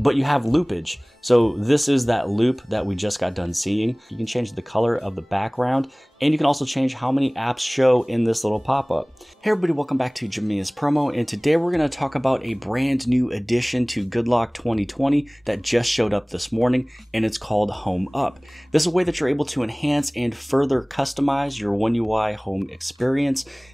but you have loopage. So this is that loop that we just got done seeing. You can change the color of the background and you can also change how many apps show in this little pop-up. Hey everybody, welcome back to Jimmy's Promo and today we're going to talk about a brand new addition to GoodLock 2020 that just showed up this morning and it's called Home Up. This is a way that you're able to enhance and further customize your One UI home experience.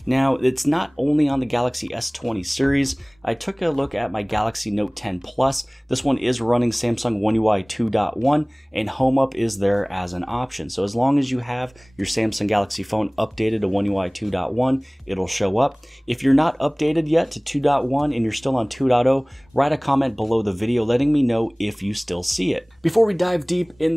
Now it's not only on the Galaxy S20 series, I took a look at my Galaxy Note 10 Plus. This one is running Samsung One UI 2.1 and Home Up is there as an option. So as long as you have your Samsung Galaxy phone updated to One UI 2.1, it'll show up. If you're not updated yet to 2.1 and you're still on 2.0, write a comment below the video letting me know if you still see it. Before we dive deep in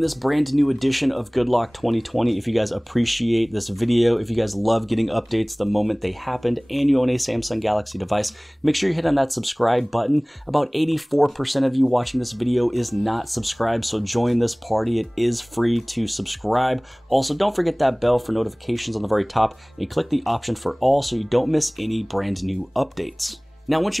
this brand new edition of GoodLock 2020, if you guys appreciate this video, if you guys love getting updates the moment they happened and you own a Samsung Galaxy device, make sure you hit on that subscribe button. About 84% of you watching this video is not subscribed, so join this party. It is free to subscribe. Also, don't forget that bell for notifications on the very top and click the option for all so you don't miss any brand new updates. Now, once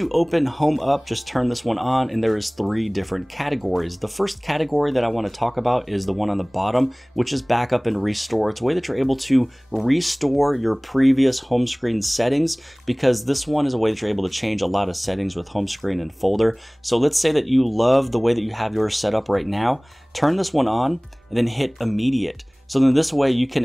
you open Home Up, just turn this one on and there is three different categories. The first category that I want to talk about is the one on the bottom, which is backup and restore. It's a way that you're able to restore your previous home screen settings because this one is a way that you're able to change a lot of settings with home screen and folder. So let's say that you love the way that you have yours set up right now. Turn this one on and then hit immediate. So then this way you can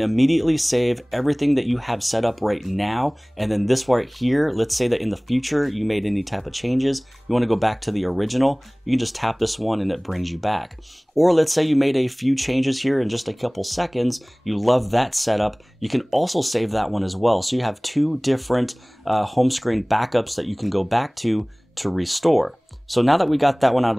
immediately save everything that you have set up right now. And then this right here, let's say that in the future you made any type of changes, you wanna go back to the original, you can just tap this one and it brings you back. Or let's say you made a few changes here in just a couple seconds, you love that setup, you can also save that one as well. So you have two different uh, home screen backups that you can go back to to restore. So now that we got that one out of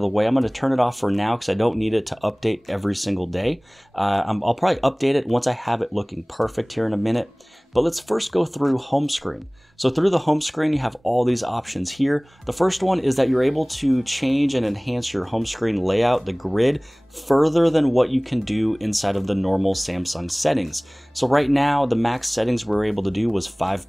the way, I'm going to turn it off for now because I don't need it to update every single day. Uh, I'll probably update it once I have it looking perfect here in a minute. But let's first go through home screen. So through the home screen, you have all these options here. The first one is that you're able to change and enhance your home screen layout, the grid, further than what you can do inside of the normal Samsung settings. So right now, the max settings we were able to do was 5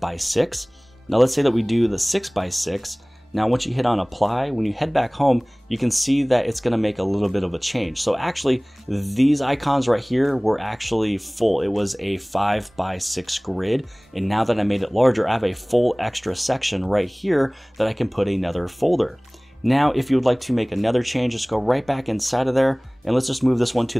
by 6 Now let's say that we do the 6 by 6 now once you hit on apply, when you head back home, you can see that it's gonna make a little bit of a change. So actually, these icons right here were actually full. It was a five by six grid. And now that I made it larger, I have a full extra section right here that I can put another folder. Now, if you would like to make another change, just go right back inside of there and let's just move this one to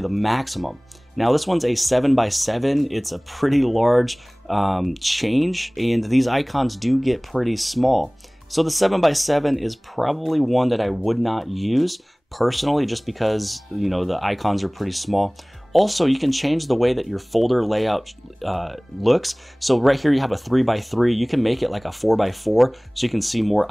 the maximum. Now this one's a 7 by 7 It's a pretty large um, change and these icons do get pretty small. So the 7x7 is probably one that I would not use personally just because, you know, the icons are pretty small. Also, you can change the way that your folder layout uh, looks. So right here you have a 3x3. You can make it like a 4x4 so you can see more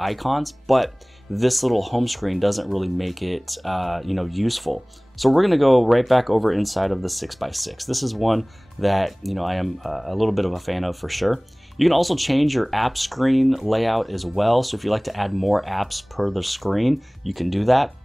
icons, but this little home screen doesn't really make it, uh, you know, useful. So we're gonna go right back over inside of the 6x6. This is one that, you know, I am uh, a little bit of a fan of for sure. You can also change your app screen layout as well. So if you like to add more apps per the screen, you can do that.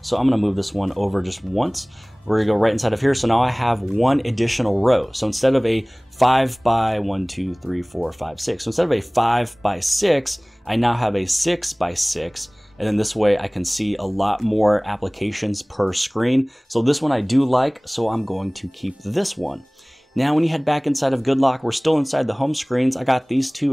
So I'm gonna move this one over just once. We're gonna go right inside of here. So now I have one additional row. So instead of a five by one, two, three, four, five, six. So instead of a five by six, I now have a six by six. And then this way I can see a lot more applications per screen. So this one I do like, so I'm going to keep this one. Now when you head back inside of GoodLock, we're still inside the home screens. I got these two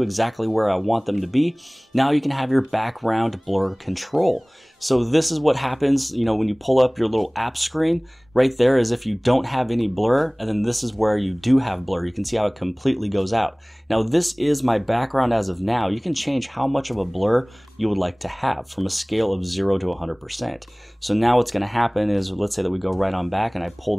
exactly where I want them to be. Now you can have your background blur control. So this is what happens, you know, when you pull up your little app screen, right there is if you don't have any blur, and then this is where you do have blur. You can see how it completely goes out. Now this is my background as of now. You can change how much of a blur you would like to have from a scale of zero to 100%. So now what's gonna happen is, let's say that we go right on back and I pull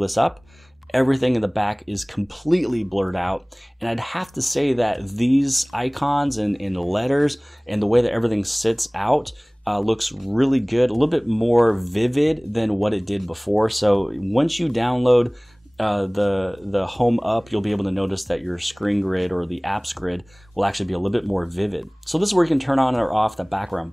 this up, everything in the back is completely blurred out. And I'd have to say that these icons and, and letters and the way that everything sits out uh, looks really good, a little bit more vivid than what it did before. So once you download uh, the the home up, you'll be able to notice that your screen grid or the apps grid will actually be a little bit more vivid. So this is where you can turn on or off the background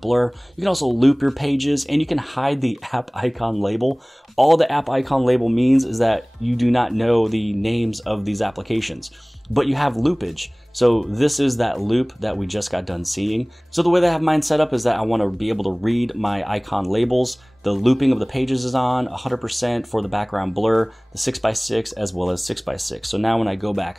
blur. You can also loop your pages and you can hide the app icon label. All the app icon label means is that you do not know the names of these applications. But you have loopage. So this is that loop that we just got done seeing. So the way that I have mine set up is that I want to be able to read my icon labels. The looping of the pages is on 100% for the background blur, the 6x6 as well as 6x6. So now when I go back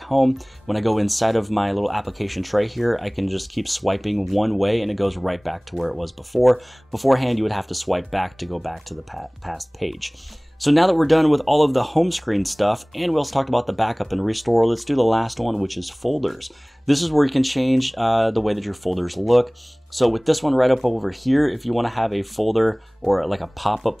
home, when I go inside of my little application tray here, I can just keep swiping one way and it goes right back to where it was before. Beforehand, you would have to swipe back to go back to the past page. So now that we're done with all of the home screen stuff, and we also talked about the backup and restore, let's do the last one, which is folders. This is where you can change uh, the way that your folders look. So with this one right up over here, if you want to have a folder or like a pop-up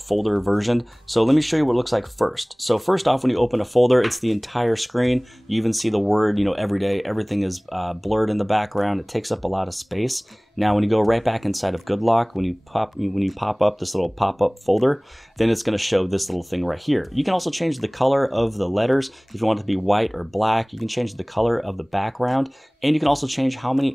folder version. So let me show you what it looks like first. So first off, when you open a folder, it's the entire screen. You even see the word, you know, every day, everything is uh, blurred in the background. It takes up a lot of space. Now, when you go right back inside of GoodLock, when you pop when you pop up this little pop-up folder, then it's going to show this little thing right here. You can also change the color of the letters. If you want it to be white or black, you can change the color of the background. And you can also change how many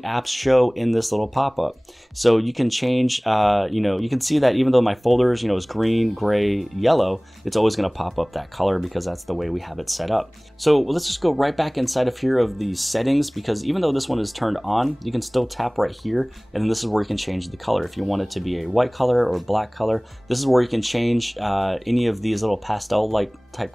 apps show in this little pop-up. So you can change, uh, you know, you can see that even though my folders, you know, is green, gray, yellow, it's always going to pop up that color because that's the way we have it set up. So let's just go right back inside of here of the settings because even though this one is turned on, you can still tap right here. And then this is where you can change the color. If you want it to be a white color or black color, this is where you can change uh, any of these little pastel-like type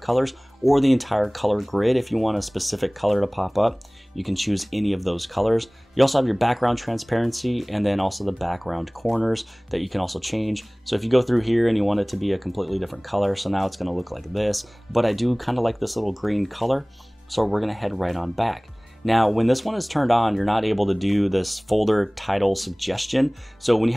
colors or the entire color grid if you want a specific color to pop up. You can choose any of those colors. You also have your background transparency and then also the background corners that you can also change. So if you go through here and you want it to be a completely different color, so now it's gonna look like this, but I do kind of like this little green color. So we're gonna head right on back. Now, when this one is turned on, you're not able to do this folder title suggestion. So when you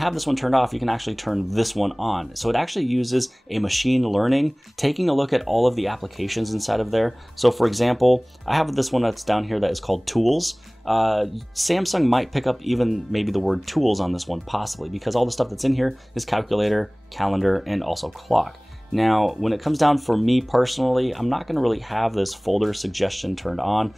have this one turned off, you can actually turn this one on. So it actually uses a machine learning, taking a look at all of the applications inside of there. So for example, I have this one that's down here that is called tools. Uh, Samsung might pick up even maybe the word tools on this one possibly because all the stuff that's in here is calculator, calendar, and also clock. Now, when it comes down for me personally, I'm not gonna really have this folder suggestion turned on.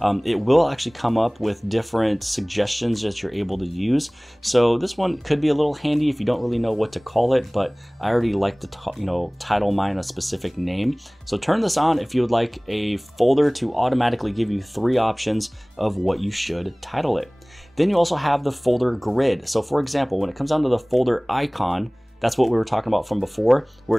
Um, it will actually come up with different suggestions that you're able to use. So this one could be a little handy if you don't really know what to call it, but I already like to you know title mine a specific name. So turn this on if you would like a folder to automatically give you three options of what you should title it. Then you also have the folder grid. So for example, when it comes down to the folder icon, that's what we were talking about from before, where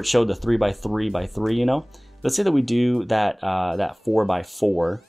it showed the three by three by three, you know? Let's say that we do that, uh, that four by four.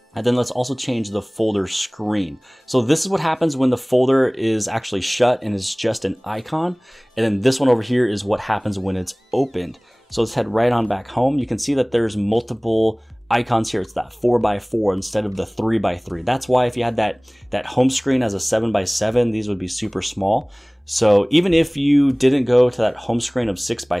And then let's also change the folder screen. So this is what happens when the folder is actually shut and it's just an icon. And then this one over here is what happens when it's opened. So let's head right on back home. You can see that there's multiple icons here. It's that four by four instead of the three by three. That's why if you had that, that home screen as a seven by seven, these would be super small. So even if you didn't go to that home screen of six by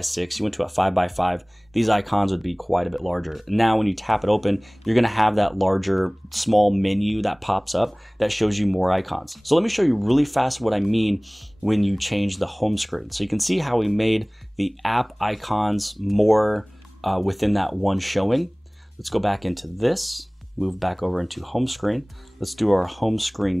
six, you went to a five by five, these icons would be quite a bit larger. Now, when you tap it open, you're gonna have that larger small menu that pops up that shows you more icons. So let me show you really fast what I mean when you change the home screen. So you can see how we made the app icons more uh, within that one showing. Let's go back into this, move back over into home screen. Let's do our home screen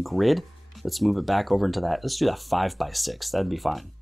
grid. Let's move it back over into that. Let's do that five by six. That'd be fine.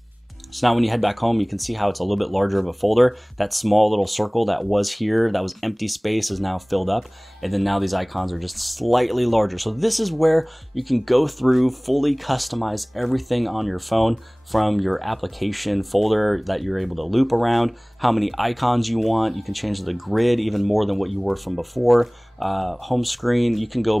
So now when you head back home, you can see how it's a little bit larger of a folder. That small little circle that was here, that was empty space is now filled up. And then now these icons are just slightly larger. So this is where you can go through, fully customize everything on your phone from your application folder that you're able to loop around, how many icons you want. You can change the grid even more than what you were from before. Uh, home screen, you can go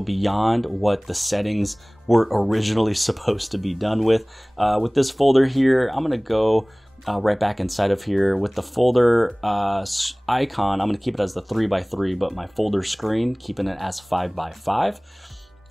beyond what the settings were originally supposed to be done with. Uh, with this folder here, I'm gonna go uh, right back inside of here with the folder uh, icon. I'm gonna keep it as the three by three, but my folder screen, keeping it as five by five.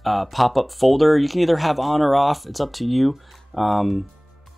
Uh, pop-up folder, you can either have on or off, it's up to you. Um,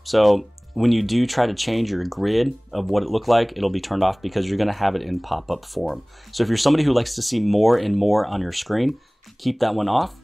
so when you do try to change your grid of what it looked like, it'll be turned off because you're gonna have it in pop-up form. So if you're somebody who likes to see more and more on your screen, keep that one off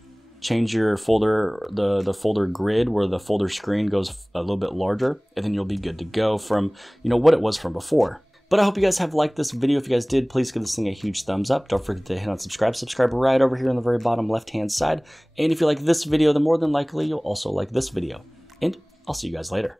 change your folder, the, the folder grid where the folder screen goes a little bit larger, and then you'll be good to go from, you know, what it was from before. But I hope you guys have liked this video. If you guys did, please give this thing a huge thumbs up. Don't forget to hit on subscribe. Subscribe right over here on the very bottom left-hand side. And if you like this video, then more than likely you'll also like this video. And I'll see you guys later.